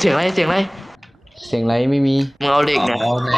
เสียงอะไรเสียงอะไรเสียงไรไม่มีมึงเอาเหล็กเนี่ยอ๋อแม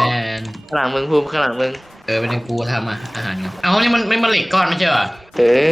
นข้างหลังมึงภูมิข้างหลังมึงเออเป็นกูทำอะอาหารกันเอานี่มันไม่มาเหล็กก้อนไม่ใช่เหรอเออ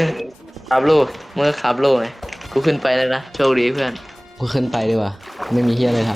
ขับโลกเมื่อขับโลกไงกูขึ้นไปแล้วนะโชคดีเพื่อนกูขึ้นไปดีกว่าไม่มีเฮียอะไรท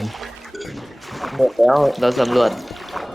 หมดแล้วเราสำรวจ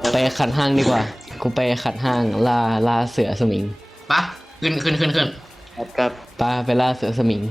ำไปขัดห้างดีกว่ากูไปขัดห้างล่าล่าเสือสมิงปะขึ้นขึ้นขึ้นขึ้นครับกับป้าไปล่าเสือสมิง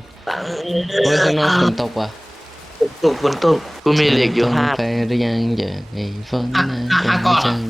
โอ้ยข้างนอกฝนตกว่ะ ตกฝนตกกูมีเหล็กอยู่ห้าไปหรือยังอยากให้ฝนมาจัง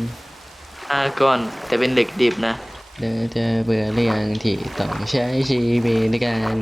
ห้าก้อนแต่เป็นเหล็กดิบนะเดินจะเบื่อหรือยังที่ต้องใช้ชีวิตในการ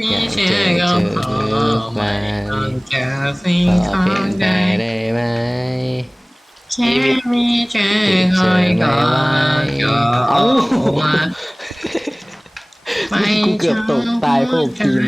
มีเชื่อก็พอไม่ต้อเจอสิ่งขขอเปลี่ยนไปใดได้ไหมแค่มีเชื่อก็ก็เอาไม่กูเกือบตกตายเพราะทีม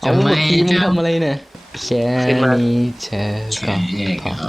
เอาหมดทีมมึงทำอะไรเนี่ย แค่มีเธอก็พอ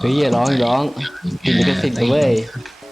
เฮ้ยอย่าร้องอย่าร้องติดลิขสิทธิ์นะเว้ย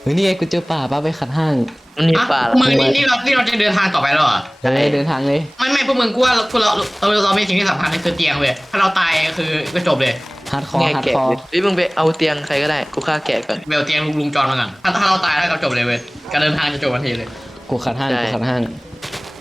เฮ้ยนี่ไงกูเจอป่าป้าไปขัดห้าง มันมีป่าละมึงนี่นี่เรานี่เราจะเดินทางต่อไปแล้วเหรอเฮ้ยเดินทางเลยไม่ไม่พวกมึงกูว่าเราเราเราเรามีสิ่งที่สำคัญคือเตียงเว้ยถ้าเราตายคือก็จบเลยฮาร์ดคอร์แง่ฮาร์ดแกะคอร์เฮ้ยมึงไปเอาเตียงใครก็ได้กูฆ่าแกะก่อนเบลเตียงลุงลุงจอนมาก่อนถ้าถ้าเราตายแล้วเราจบเลยเว้ยการเดินทางจะจบทันทีเลยกูขัดห้างกูขัดห้าง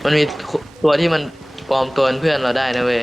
มันมีตัวที่มันปลอมตัวเป็นเพื่อนเราได้นะเว้ย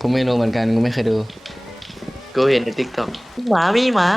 กูไม่รู้เหมือนกันกูไม่เคยดู กูเห็นในทิกตอกหมามีหมา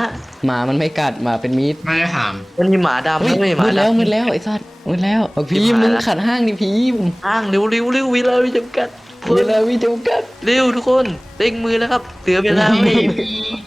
หมามันไม่กัดหมาเป็นมิตรไม่ได้ถาม มันมีหมาดำเฮ้ยนะเว้ยหมืมาดแล้วดำมืดแล้วไอ้สัตว์มืดแล้วเอาพีชิมบหายมึงละขัดห้างดิพีมห้างเร็วเร็วเร็วเวลาไม่จำกัดเวลาวิจำกัดเร็วทุกคนเร่งมือแล้วครับเตือเวลาไม่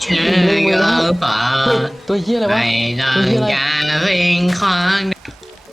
เชื่อก็ป่าเฮ้ยตัวเฮียอะไรวะ ไม่ต้องการเพลงของ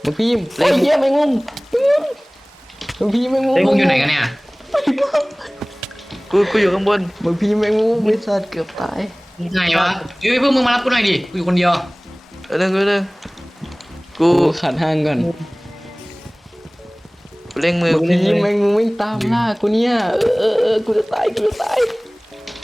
บักพีมไอ้เฮียไม่งุ่มบักพีมไม่งุ่มพวกอยู่ไหนกันเนี่ย กูกูอยู่ข้างบนบักพีมไม่งุ่มไอ้สัตว์เกือบตายไหนวะเอ้ยพวกมึงมารับกูหน่อยดิกูอยู่คนเดียวเออเรื่องกูเรื่องกูกูขัดห้างก่อนกูเร่งมือบักกูพีเร่งมมือไม่งุ่มวิ่งตามล่ากูเนี่ยเออเออเออกูจะตายกูจะตาย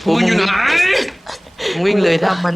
มึงอยู่ไหนมึงวิ่งเลยทับมัน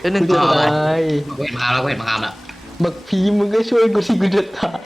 แล้วหนึ่งกูตัวจะอะไรตายกูเห็นมาแล้วกูเห็นมาแล้วบักพีมมึงก็ช่วยกูที่กูจะตาย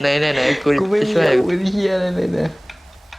ไหนไหนไหนกูกูไม่จะมีช่วยอาวุธเฮียอะไรเลยเนี่ย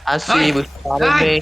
I'll see you follow me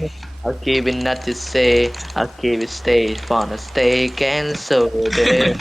I'll give it not to say I'll give it stay for the stay can so there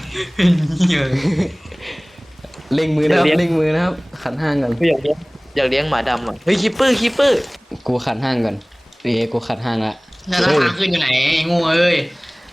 เล็งมือนะครับเดี๋ยวเล็งมือนะครับ ขัดห้างก่อนกูอยากเลี้ยงอยากเลี้ยงหมาดำอะ เฮ้ยคิปเปอร์คิปเปอร์กูขัดห้างก่อนเอ้ยกูขัดห้างละแล้วทางขึ้นอยู่ไหนไอ้งูเอ้ย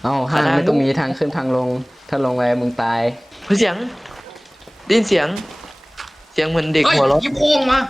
เอ้าห้างไม่ต้องมีทางขึ้นทางลง ถ้าลงไปมึงตาย เฮ้ยเสียงได้ยินเสียง เสียงเหมือนเด็กเฮ้ยหัวเราะยิบโค้งมา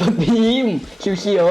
บักพีมเขียวเขียว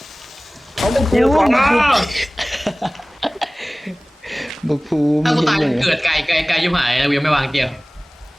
ๆเอาบักภูมิอ้าวบักภูมิถ้ากูตายเห็กูนไหมเกิดไกลไกลไกลยิ่งหายแล้วกูยังไม่วางเตียง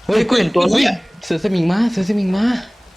เฮ้ยกูเห็นตัวเฮ้ยเสือสมิงมาเสือสมิงมา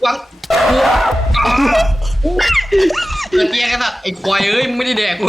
วางเกิดเตียงกันสัตว์ไอ้ควายเอ้ยมึงไม่ได้แดกกู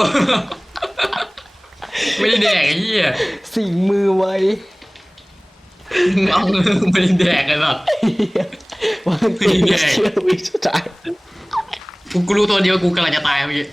ไม่ได้แดกไอ้เหี้ยสิงมือไว้มึงเอาเงินไม่ได้แดกกันสัตว์ วางตีนไม่ได้เชื่อวิสุดท้ายกูกูรู้ตัวเดียวกูกำลังจะตายเมื่อกี้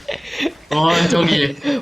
โอ้ยโชคดี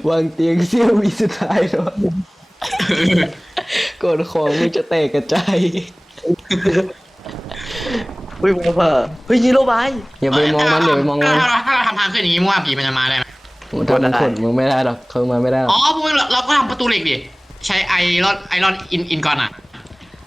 วางเตียงเสี้ยววิสุดท้ายเนาะก่อนของมึงจะแตกกระจายเฮ้ยมาเผ่าเฮ้ยยีโร่บายอย่าไปมองมันอย่าไปมองมันถ้าเราถ้าเราทำทางขึ้นอย่างนี้มึงว่าผีมันจะมาได้ไหมโอ้ทำมันขนมึงไม่ได้หรอกเขามาไม่ได้หรอกอ๋อพวกมึงเราเราก็ทำประตูเหล็กดิใช้ไอรอนไอรอนอินอินก่อนอะ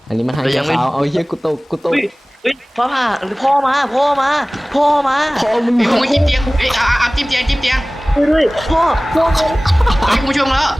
อันนี้มันทางเจ้าขาวเอาเฮียกูตกกูตก เฮ้ยเฮ้ยพ่อผ่าพ่อมาพ่อมาพ่อมาพอมึงไอ้พวกมึงจิ้มเตียงเอ้ยอะอะจิ้มเตียงจิ้มเตียงช่วยด้วยพ่อพ่อมาไอ้ยกูมาช่วยมึงแล้ว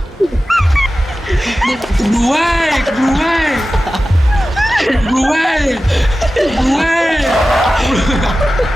กูดูเว้ยกูดูเว้ยกูดูเว้ยกูดูเว้ย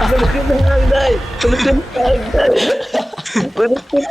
มันขึ้นห้างได้มันขึ้นห้างได้มันขึ้น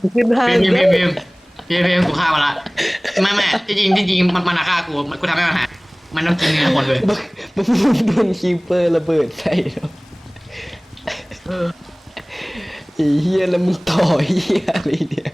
มันขึ้นห้างพิมพ์ได้ พิมพ์พิมพ์พิมพ์พิมพ์กูฆ่ามาละไม่ไม่ที่จริงที่จริงมันมันฆ่ากูกูทำให้มันหายมันต้องกินเนื้อคนเลยบักบักมึงโดนคีเปอร์ระเบิดใส่เนาะเออไอ้เฮียแล้วมึงต่อเฮียอะไรเนี่ย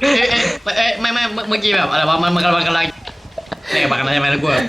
เอ้ยเอ้ยเอ้ยไม่ไม่เมื่อเมื่อกี้แบบอะไรวะมันมันกำลังกำลังเด็กบักกันใช่ไหมแล้วกูแบบ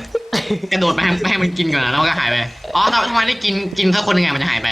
กระโดดไปให้ให้มันกินก่อนนะแล้วมันก็หายไปอ๋อถ้าถ้ามันได้กินกินสักคนหนึ่งไงมันจะหายไป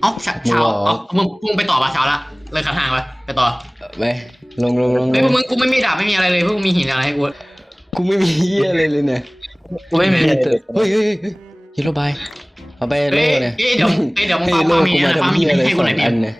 เอ้าเช้าเช้าเอ้ามึงมึงไปต่อปะเช้าละเลยขัดทางไป ไปต่อไปลงลงลงเฮ้ยพวกมึงกูไม่มีดาบไม่มีอะไรเลยพวกมึงมีหินอะไรให้กูกูไม่มีเฮียอะไรเลยเนี่ยกูไม่มีเฮ้ยเฮ้ยเฮ้ยเฮ้ยเฮโรบายเอาไปโล่เนี่ยเอ้ยเดี๋ยวเอ้ยเดี๋ยวมึงให้ฟังโล่ความกูเห็นมานะความทำเห็เหี้ยนเลยให้สกูอหน่อยงพี่อันเนี่ย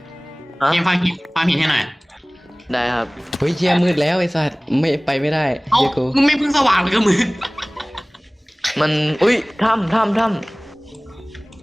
ฮะเกมความเห็นความเห็นให้หน่อยได้ครับเฮ้ยเชี่ยมืดแล้วไอ้สัตว์ไม่ไปไม่ได้เอ้าเดี๋ยวกูมึงไม่เพิ่งสว่างเลยก็มือมันอุ้ยถ้ำถ้ำถ้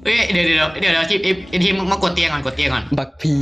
เอ้ยเดี๋ยวเดี๋ยวเดี๋ยวเดี๋ยวทีไอ้ทีมมากดเตียงก่อนกดเตียงก่อนบักพี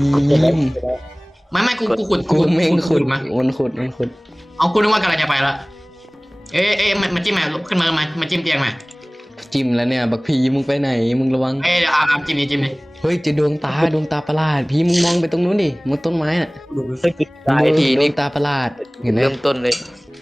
ม ไม่ไม่กูกูขุดกูแม่งขุดมามันขุดมันขุด เอากูนึกว่ากำลังจะไปละเอ้ยเอ้ยมามาจิ้มมาลุกขึ้นมามามาจิ้มเตียงมาจิ้มแล้วเนี่ย บักพีมึงไปไหนมึงระวังเอ้ยเดี๋ยวอาร์มจิ้มนี่จิ้มนี่เฮ้ยเจะดวงตาดวงตาประหลาดพี่มึงมองไปตรงนู้นดิมึงต้นไม้น่ะำตายทีดวนี่งตาประหลาดเห็นไหมเริ่มต้นเลย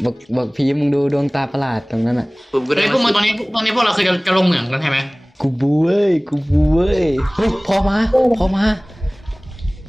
บักบักพีมึงดูดวงตาประหลาดตรงนั้นอะผมก็ได้เฮ้ยพวกมึงตอนนี้ตอนนี้พวกเราคือจะจะลงเหมืองกันใช่ไหมกูบูเว้ยกูบูเว้ยเฮ้ยพอมาพอมา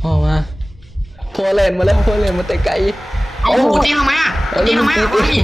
พอมาพ อเล่นมาแล้วพอเล่นมาแต่ไกลเอากูจิ้มทำไมอะจิ้มทำไมอะเอาดิ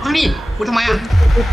เอาดิกูทำไมอะ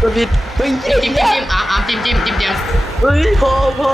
ก็ผิดเฮ้ยจิ้มจิ้มจิ้มจิ้มอาร์มอาร์มจิ้มจิ้มจิ้มเตียงเฮ้ยพ่อพ่อ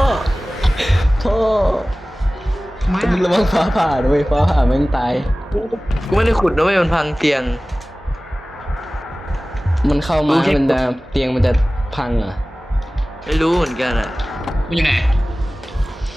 พ่อทำไมมึงอะระวังฟ้าผ่าด้วยฟ้าผ่าแม่งตายกูไม่ได้ขุดนะเว้ยมันพังเตียง มันเข้ามาโอเคมันจะเตียงมันจะพังเหรอะไม่รู้เหมือนกันอะมึงอยู่ไหน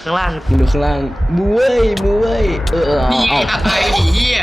ข้างล่างมึงดูข้างล่างบูเว้ยบูเว้ยเออเออเอานี่ไงเอาตายไปดิเฮีย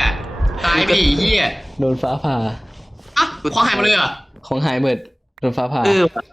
ตายไปดิเฮียโดนฟ้าผ่าอะของหายหมดเลยเหรอของหายเบิดโดนฟ้าผ่าเออว่ะ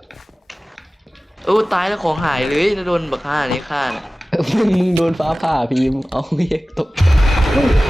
โอ้ตายแล้วของหายเลยถ้าโดนบักฆ่านี่ฆ่าน่ะมึงมึงโดนฟ้าผ่าพีมเอาเฮียตก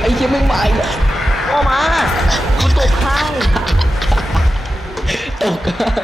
ไอ้เชี่ยไม่งมาอีกแล้วพ่อมากูตกข้างตกข้าง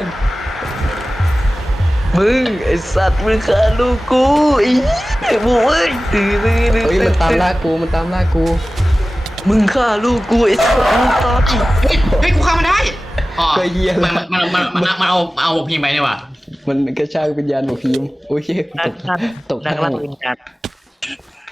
มึงไอสัตว์มึงฆ่าลูกกูไอ้เหี้ยบุ้ยตื่นตื่นตื่นเฮ้ยมันตามล่ากูมันตามล่ากูมึงฆ่าลูกกูไอ้สัตว์มึงตายเฮ้ยเฮ้ยกูเข้ามาได้อ๋อก็เฮียมัแล้นวมันมันมันมันเอาเอาพิมพ์ไปนี่หว่ามันกระชากวิญญาณของพีมโอ้ยเฮียกูนัตกกนักตกนัข้ากงล่าวิญญาณ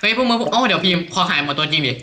เฮ้ยพวกมึงอ๋อเดี๋ยวพิมพ์คอหายหมดตัวจริงดิ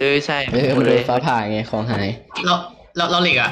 เออใช่เออหมมัดนโดเลยนฟ้าผ่าไงของหายเราเราเราเหล็กอะ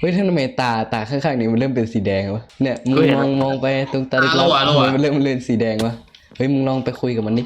เฮ้ยทำไมตาตาข้างๆนี่มันเริ่มเป็นสีแดงวะเนี่ยมึงเฮ้ยมองมองไปตรงตาเล็กอะโล่อะโล่อะทำไมมันเริ่มมันเริ่มสีแดงวะเฮ้ยมึงลองไปคุยกับมันดิ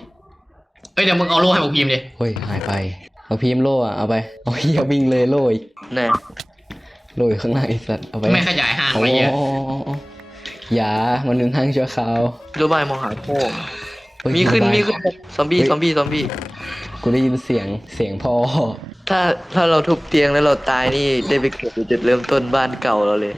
เฮ้ยเดี๋ยวมึงเอาโล่ให้พวกพิมพ์ดิเฮ้ยหายไปเอาพีมโล่อะเอาไปเอาเฮียวิ่งเลยโล่อีกแน่โล่อยู่ข้างหน้าไอ้สัตว์เอาไปไม่ขยายห่างโอ้ไปโหเยอะอย่ามันเป็นทางชั่วคราวรู้บ้ายมองหาโค้งเฮ้ยมีขึ้นบ๊ายบายมีขึ้นซอมบี้ซอมบี้ซอมบี้กูได้ยินเสียงเสียงพ่อ ถ้าถ้าเราทุบเตียงแล้วเราตายนี่ได้ไปเกิดจุดเริ่มต้นบ้านเก่าเราเลย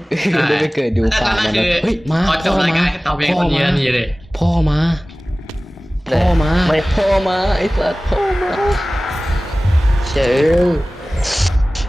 ได้ไปเกิดดูแล้วตป่าอนนั้นมันคือนะเฮ้ยมาพอจพ่อบรายมาการตอบเองคนนี้ทันทีเลยพ่อมาแต่พ่อมาไม่ พ่อมาไอ้สัตว์พ่อมาเชื่อ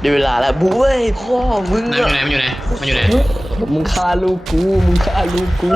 ได้เวลาแล้วบุ้ยพ่อมึงมันอยู่อะไหนมันอยู่ไหนมันอยู่ไหนมึงฆ่าลูกกูมึงฆ่าลูกกู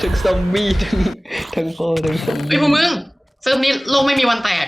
ทั้งซอมบี้ทั้งทั้งพ่อทั้งซอมเฮ้ยบี้พวกมึง เซิร์ฟนี้โลกไม่มีวันแตก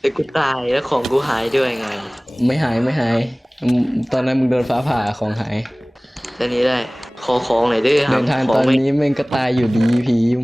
แต่กูตายแล้วของกูหายด้วยไงไม่หายไม่หายอืมตอนนั้นมึงโดนฟ้าผ่าของหาย ตอนนี้ได้ ขอของหน่อยเด้อหาเดินทางขอตงอนไม่นี้แม่งก็ตายอยู่ดีพีม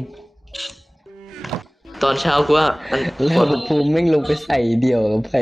ตอนเช้ากูว่ามันแล้วภูมิแม่งลงไปใส่เดี่ยวกับไป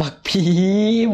บักพีม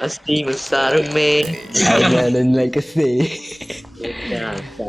อัสตีมันซารุเมะไอ้เดินอะไรก็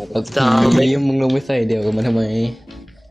เสียบักซารุพีเมะมมึงลงไปใส่เดี่ยวกับมันทำไม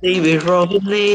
They will probably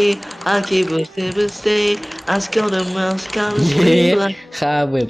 I keep a stable stay I scale the mouse count เย้ the ฆ่าเบิด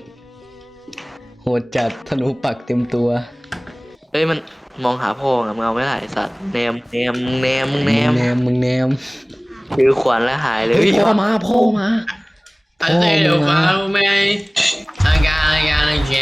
โหดจัดธนูปักเต็มตัวเฮ้ยมันมองหาพ่อไงมึงเอาไม่ได้ไอ้สัตว์แนมแนมแนมมึงแนมึงมแนมมึงแนมถือขวานแล้วหายเลยเฮ้ยพ่อมาพ่อมาอันเดียวมาไหมอาการอาการแก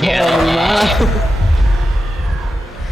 แก พ่อมึงมา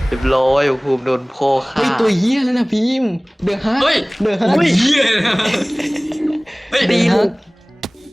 เรียบร้อยภูมิโดนพ่อฆ่า เฮ้ยตัวเหี้ยแล้วนะพีมเดือดฮะเฮ้ย เดือดฮะเฮ้ยเฮียเฮ้ยเดือดฮะ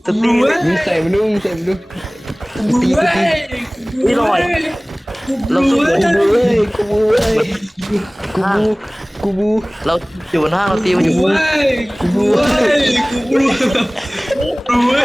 สตีนมึงใส่มาดูมึงใส่มาดูตีกูตีไม่ลอยเราสู้กูบูเว้ยกูบูเว้ยกูบูกูบูเราอยู่บนห้างเราตีมันอยู่กูบูเว้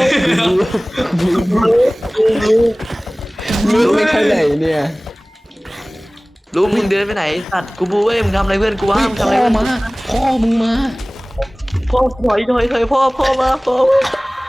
ยรู้ไม่แค่ไหนเนี่ย รู้มึงเดินไปไหนไอ้สัตว์กูบูเว้ยมึงทำอะไรเพื่อนกูวะเฮ้ยมึงพ่ทำอะไรอเพื่อนมาพ่อมึงมาพ่อถอยถอยถอยพ่อพ่อมาพ่อมา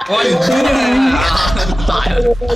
โอ้ยตาย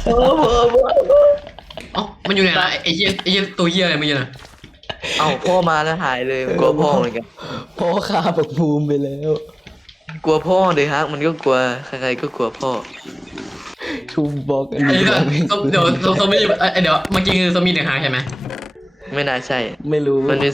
พ่อพ่อพ่อเอ้ามันอยู่ไหนล่ะไอ้เหี้ยไอ้เหี้ยตัวเหี้ยอะไรมันอยู่ไหนเอ้าพ่อมาแล้วหายเลยกลัวพ่อเหมือนกันพ่อฆ่าบักภูมิไปแล้ว กลัวพ่อเลยฮะมันก็กลัวใครๆก็กลัวพ่อทูบอกอันไอ้นี้เดี๋ยวไม่เดี๋ยวเดี๋ยวซอมบี้เอ้ยเดี๋ยวเมื่อกี้คือซอมบี้หนึ่งหางใช่ไหม ไม่น่าใช่ ไม่รู้มันมี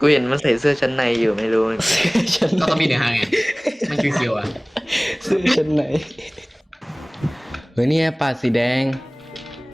กูเห็นมันใส่เสื้อชั้นในอยู่ไม่รู้ฉันก็ซอมบี้หนึ่งหางไงมันคิวๆอะซื้อฉันไหนเฮ้ยเนี่ยป่าสีแดง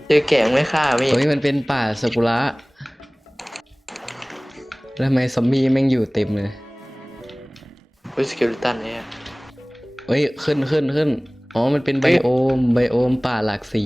เจอแกะไม่ฆ่าพี่เฮ้ยมันเป็นป่าซากุระแล้วทำไมซอมบี้แม่งอยู่เต็มเลยวิสเกลตันเนี่ยเฮ้ยขึ้นขึ้นขึ้นอ๋อมันเป็นไบโอมไบโอมป่าหลากสี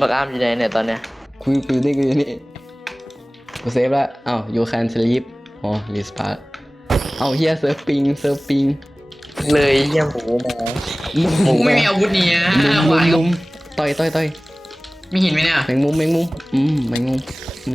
บักอามอยู่ไหนเนี่ยตอนเนี้ย คุยคุยได้กูอยู่นี่กูเซฟละอ้าวยูคันสลีปอ๋อรีสปาร์เอ้าเฮียเซิร์ฟปิงเซิร์ฟปิงเลยเยี่ยมหมูมามุมกูไม่มีอาวุธนี่นะมุมหมุวามยก็มุมต่อยต่อยต่อยมีหินไหมเนี่ยแมงมุมแมงมุมอืมแมงมุม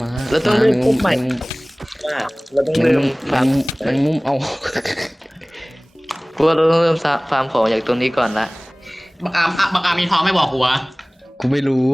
มาแล้วต้องมาเริ่มแมงปุ๊มุบมใหม่แมงมุมว่าเราต้องแมงเริ่มมุมแมฟาร์งมมุมแมงมุมเอากูว่าเราต้องเริ่มฟาร์มของจากตรงนี้ก่อนละบักอามอะบักอามมีทองไม่บอกกูวะกูไม่รู้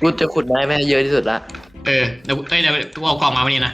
กูจะขุดไม้แม่เยอะที่สุดละเออเดี๋ยวเอ้ยเดี๋ยวกูเอากล่องมาวันนี้นะ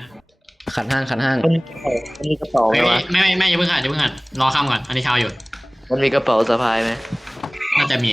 ขันห้างขันห้าง มันมีกระเป๋ามันมีกระเป๋าไหมไม่วะไม่ไม่ไม่อย่าเพิ่งอ่านอย่าเพิ่งอ่านรอข้ามก่อน อันนี้เช้าอยู่ มันมีกระเป๋าสะพายไหมน่าจะมี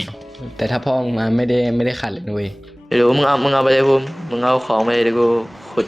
แต่ถ้าพ่อมาไม่ได้ไม่ได้ขัดเลยนะเว้ยไม่รู้มึงเอามึงเอาไปเลยภูมิมึงเอาของไปเลยเดี๋ยวกูขุด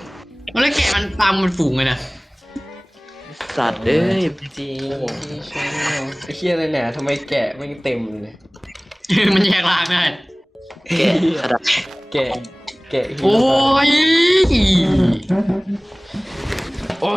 มันเลยแกะมันตามมันฝูงเลยนะสัตว์เอ้ยจริงไอ้เฮียอะไรเนี่ยทำไมแกะไม่เต็มเลย มันแยกล่างได้ แกะขนาดแกะแกะโอ้ยโอ้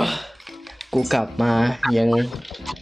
กูกลับมายัง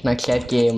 นักแคสเกม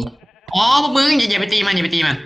อ๋อพวกมึงอย่าอย่าไปตีมันอย่าไปตีมัน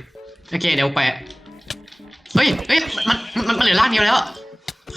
โอเคเดี๋ยวไปเฮ้ยเฮ้ยมันมันมันมันเหลือร่างเดียวแล้ว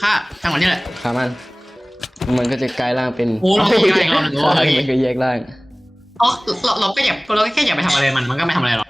ค่าจังหวะนี้แหละ ขามัน มันก็จะกลายร่างเป็นโอ้เรามีกลายร่างหนึ่งโอ้ใช่โอเค มันก็แยกร่าง อ๋อเราเราก็อย่าเราก็แค่อย่าไปทำอะไรมันมันก็ไม่ทำอะไรหรอก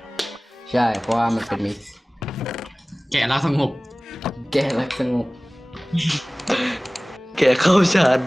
ใช่ เพราะว่ามันเป็นมิตร แกะเราสงบแก้รักสงบ แกะเข้าชาน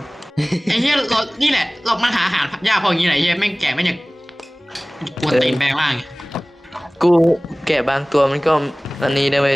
ไอ้เหี้ยเรานี่แหละ เรามันหาอาหารยากเพราะอย่างนี้แหละไอ้เหี้ยแม่งแกะไม่อยากกวนตีนแปลงร่างกูแกะบางตัวมันก็อันนี้ได้ไว้ย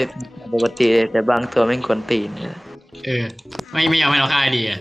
ปกติเลยแต่บางตัวไม่งกวนตีนเนี่ย เออ ไม่ไม่ยอมให้เราฆ่าดีอะ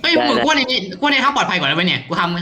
เฮ้ยได้ มึงได้กวนในนี้กวนในถ้ำปลอดภัยก่อนได้ไหมเนี่ย กูทำ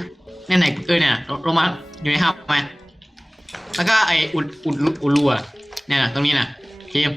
เนี่ยไหนเออเนี่ยลงลงมาอยู่ในถ้ำไหมแล้วก็ไออุดอุดอุดรูอะเนี่ยนะตรงนี้นะ ทีม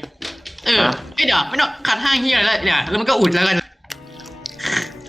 เออไอยเดี๋ยวไม่ต้องขัดห้างเฮียอะไรแล้วเนี่ยแล้วมันก็อุดแล้วกัน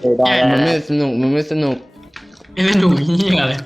เออได้มันได้ไม่สนุกมันไม่สนุกไอ้เล่นดูเฮียเลย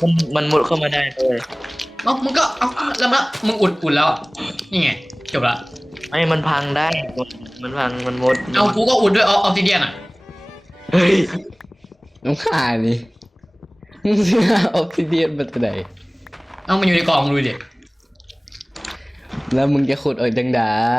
มันมันมุดเข้ามาได้เลยเอ้ามึงก็เอ้าแล้วมันมึงอุดอุดแล้วนี่ไงจบละไม่มันพังได้ มันมันพังมันมุดเอากูก็อุดด้วยออฟซิเดียนอะเฮ้ยน้องขาดิมึงซื้อออฟซิเดียนมาจากไหนเอามันอยู่ในกล่องมึงดูดิ แล้วมึงจะขุดออกจังได้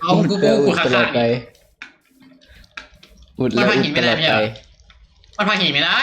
เอากูกูอุกูดขาตลอขาดไปอุดแล้วมันพังอุหิดนตไม่ลได้อดไม่ใช่ไปเหรอมันพังหินไม่ได้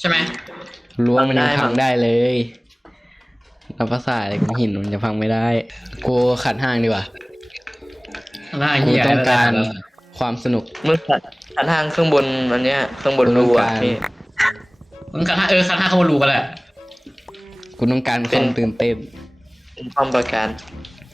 ใช่ไหมรั้วมันยังพังได้เลยเราภาษาอะไรกับหินมันจะพังไม่ได้ กูขัดห้างดีกว่าร่างกูเฮียต้องการความสนุกมึงขัดขัดทางข้างบนอันเนี้ยข้างบนรูอะนี่มึงคันห้าเออคันห้าเขามารูกันแหละ กูต้องการความตื่นเต้นเป็นป้อมประการ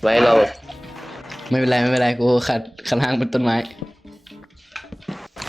ไว้เราไม่เป็นไรไม่เป็นไรกูขัดขัดห้างเป็นต้นไม้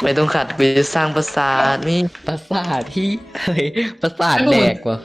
ไม่ต้องขัดกูจะสร้างปราสาทนี่ปราสาทที่อะไรปราสาทแดกวะ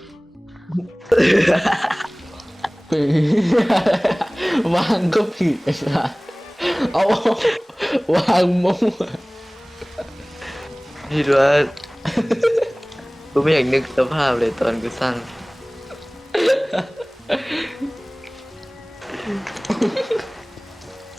วางก็ผิดไอ้สัสเอาวางมั่วคิดว่ากูไม่อยากนึกสภาพเลยตอนกูสร้าง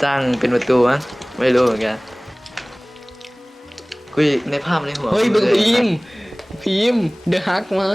สร้างเป็นประตูมั้งไม่รู้เหมือนกันกูในภาพในหัวเฮ้ยกูมึงลพิมพ์พิมพ์เดอะฮักมา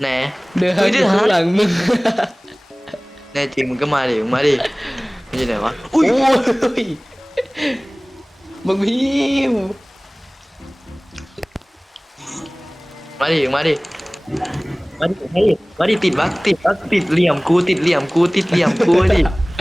แหน่เดอะฮัฮ้กยอยู่ข้างหลังมึงแน่จริงมึงก็มาดิมึงมาดิมันอยู่ไหนวะโอ้ยมึงพิมพ์มาดิมาดิมาดิ มาดิมาดิติดวักติดวักติดเหลี่ยมกูติดเหลี่ยมกูติดเหลี่ยมกูดิ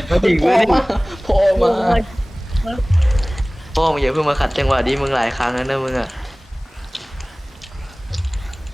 มาดิพ่อมาดิมาพ่อมา พ่อมึงอย่าเพิ่งมาขัดจังหวะดีมึงหลายครั้งแล้วนะมึงอะ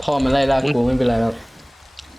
พ่อมันไล่ลากกูไม่เป็นไรแล้ว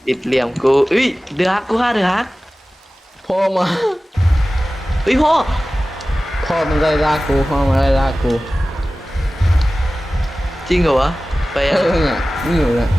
ติดเหลี่ยมกูเอ้ยเดือฮักกูฆ่าเดือฮักพ่อมาเฮ้ยพ่อพ่อมันไล่ลากกูพ่อมันไล่ลากกูจริงเหรอวะไปเออะอเนี่ยนี่อยู่เนี่ย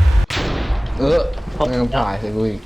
เออเพราะ ไม่ต้องผ่ายใส่กูอีก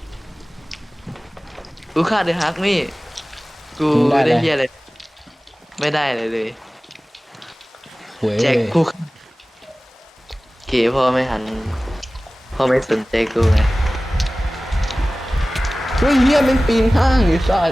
กูฆ่าเดอะฮักนี่ กูมึงได้ได้อะไรเฮียอะไรไม่ได้เลยเลย หวยแจ็คกูเก๋พ่อไม่หัน พ่อไม่สนใจกูไงเฮ้ยเฮียมันปีนห้างไอ้สัส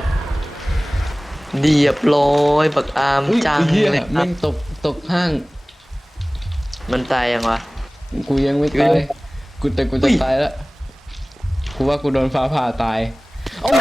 เดียบร้อยบักอามอุ้ยจังเฮียเลยครัแม่บงตกตกห้าง มันตายยังวะ กูยังไม่เฮ้ตายยกูแต่กูอุ้จะยตายแล้ว กูว่ากูโดนฟ้าผ่าตายเอ้า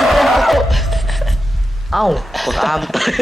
เอ้าบักอามตาย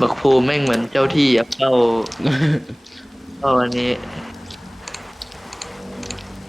บักภูมิแม่งเหมือนเจ้าที่อะเข้าเข้าอันนี้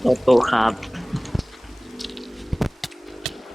โตโตครับ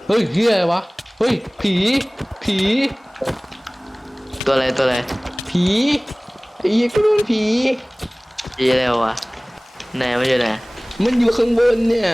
เฮ้ยเฮียอะไรวะ เฮ้ย ผี ผี ตัวอะไรตัวอะไรผีไอ้เหี้ยกูโดนผี ดีแล้ววะไหนมันอยู่ไหนมันอยู่ข้างบนเนี่ย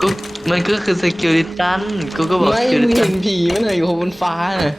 กูมันก็คือสกิลิตันกูก็บอกไม่สกิมึลิงตัเห็นนผีมันเหรออยู่บนฟ้าน่ะ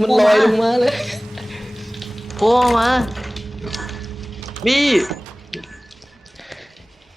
มันลอยลงมาเลยโผล่มามี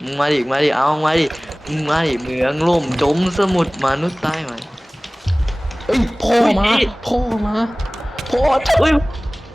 มึงมาดิมาดิเอามาดิมึงมาดิเมืองล่มจมสมุทรมนุษย์ใต้มาเอ้ยพ่อมา อุ๊ย พ่อมา พ่อเฮ้ย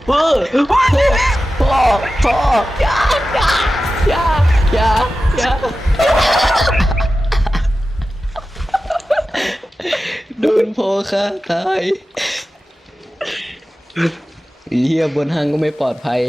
เฮ้ย พ่อพ่ออย่าอย่าอย่าอย่าโดนพ่อฆ่าตายเฮียบนห้างก็ไม่ปลอดภัย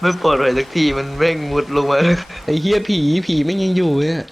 ไม่ปลอดภัยสักทีมันเร่งมุดลงมาไอ้เฮียผีผีไม่ยังอยู่เนี่ย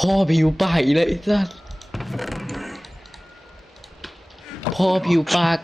พ่อผิวปากอีกแล้วไอ้สัสพ่อผิวปาก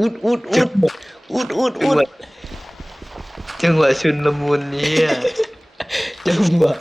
อุดอุดอุดอุดอุดอุดจังหวะชุนละมุนเนี่ย จังหวะ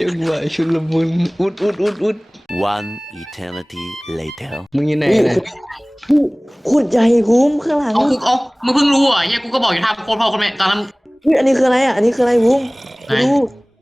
จังหวะชุลมุนอุดอุดอุดอุด One eternity later. มึงอยังไงนะโคตรใหญ่ภูมิข้างหลังเอากูเอามึงเพิ่งรู้เหรอะเฮียกูก็บอกอยู่ท่าโคตรพ่อโคตรแม่ตอนนั้น เฮ้ยอันนี้คืออะไรอะอันนี้คืออะไรภูมิไหน ดู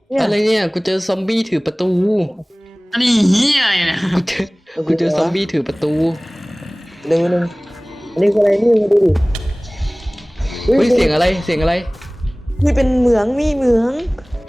เนี่ยอะไรเนี่ย กูเจอซอมบี้ถือประตู อันนี้เฮียอะไรเนี่ยกูเจอกูเจอซอมบี้ถือประตูหนึ่งหนึ่งอั นนี้คืออะไรนี่มาดูดิเฮ้ยเสียงอะไรเสียงอะไรนี่เป็นเหมืองมีเหมือง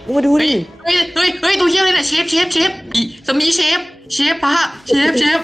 มึงมาดูเฮ้ยดิเฮ้ยเฮ้ยเฮ้ยตัวเฮียอะไรเนี่ยเชฟเชฟเชฟอีสมีเชฟเชฟพระเชฟเชฟ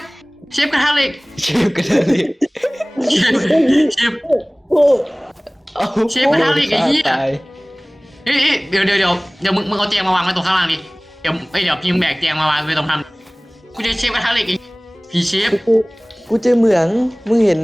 เชฟกระทะเหล็กเชฟกันเลยเชฟเชฟโอ้เอาเชฟกระทะเหล็กไอ้เหี้ยตายเฮ้ยเฮ้ยเดี๋ยวเดี๋ยวเดี๋ยวเดี๋ยวมึงมึงเอาเตียงมาวางไว้ตรงข้างล่างดิเดี๋ยวเอ้ยเดี๋ยวพิมพ์แบกเตียงมาวางไว้ตรงทำกูจะเชฟกระทะเหล็กไอ้พี่เชฟกูกูเจอเหมืองมึงเห็น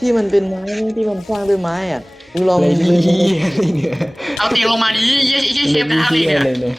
ที่มันเป็นไม้ไหมที่มันสร้างด้วยไม้อะมึงลองอะไรดูเนี่ยอะไรเนี่ยเอาเตียงลงมาดิเหี้ยเหี้ยเชฟกระทะเหล็กอะไรเนี่ยเนี่ย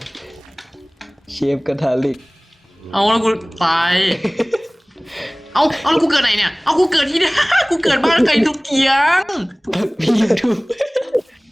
เชฟกระทะเหล็ก เอาแล้วกูตาย เอาเอาแล้วกูเกิดไหนเนี่ย เอากูเกิดที่เนี่ยกูเกิดบ้านไก่ทุกเกียงพี่ยูทูบ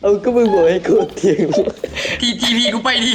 เอาก็มึงบอกให้กูเตียงทีทีพีกูไปดี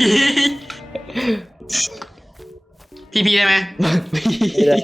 ทีพีได้ไหมบักพี่ไม่ได้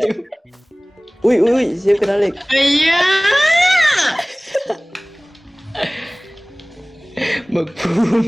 อุ้ยอุ้ยเชฟกระทะเหล็กไอ้เหี้ยบักภูมิ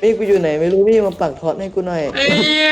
นี่กูอยู่ไหนไม่รู้พี่มาปักท็อตให้กูหน่อยไอ้เหี้ย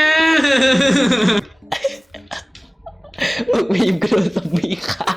บักพีมกระโดดซอมบี้ฆ่า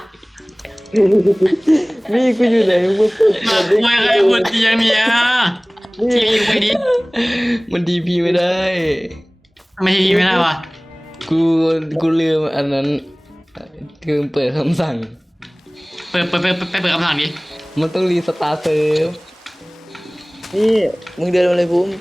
นี่กูอยู่ไหนมึงมาปักท็มาอตคุยใครบนเตียงเนี่ยทีพีกูไปดีมันดีพีไม่ได้ทำไมทีพีไม่ได้วะ กูกูลืมอันนั้นคือเปิดคำสั่ง เปิดเปิดเปิดเปิดเปิดคำสั่งดิมันต้องรีสตาร์เซิร์ฟนี่มึงเดินมาเลยภูมิ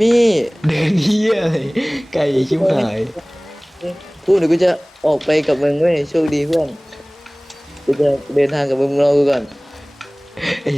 มี่เดินเฮียอะไรไก่ชิบหายพูดเดี๋ยวกูจะออกไปกับมึงเว้ยโชคดีเพื่อนกูจะเดินทางกับมึงรอกูก่อน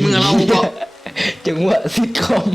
มึงกับเรากูก็จังหวะซิทคอม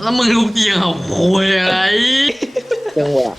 แล้วมึงลูกเตียงเหรอโวยอะไรจังหวะ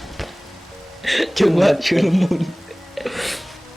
จังหวะชุลมุน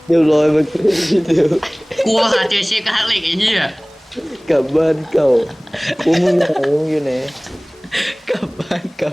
เดี๋ยวลอยมาขึ้นทีเดียวกูภาษาห์เจอเชฟกระทะเหล็กไอ้เหี้ยกลับบ้านเก่ากูมึงอยู่ไหนมึงอยู่ไหนกลับบ้านเก่า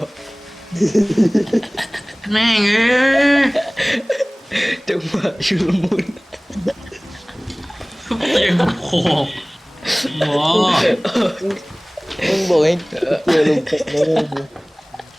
แม่งเอ้ยจังหวะชุลมุนลูกเตียงโอ้โหโอ้โหมึงบอกให้เตียงลงไปนะ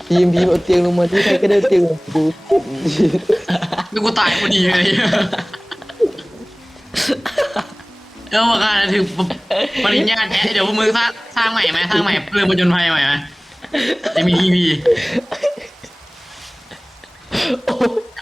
ทีมทีมเอาเตียงลงมาที่ใครก็ได้เตียงลงกูแล้วกูตายพอดีเลยเออประกาศถึงปริญญาแท้เดี๋ยวพวกมึงสร้างสร้างใหม่ไหมสร้างใหม่เรื่องประจนภัยใหม่ไหมจะมี EP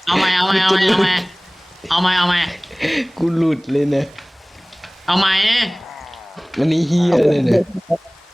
เอาไหมเอาไหมเอาไหมเอาไหมเอาไหมเอาไหมกูหลุดเลยนะเอาไหมมันนี่เฮียเลยเนี่ย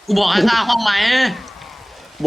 กูบอกให้สร้างห้องไหมโบ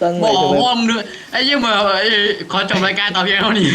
ตั้งบไว้อกทำไมว่ามึงด้วยไอ้ยี่เหมือไอ้ขอจบรายการต่อเพียงเท่านี้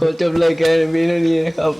ขอจบรายการเพียงเท่านี้นะครับ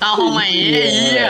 สร้างห้องใหม่ไอ้เหี้ย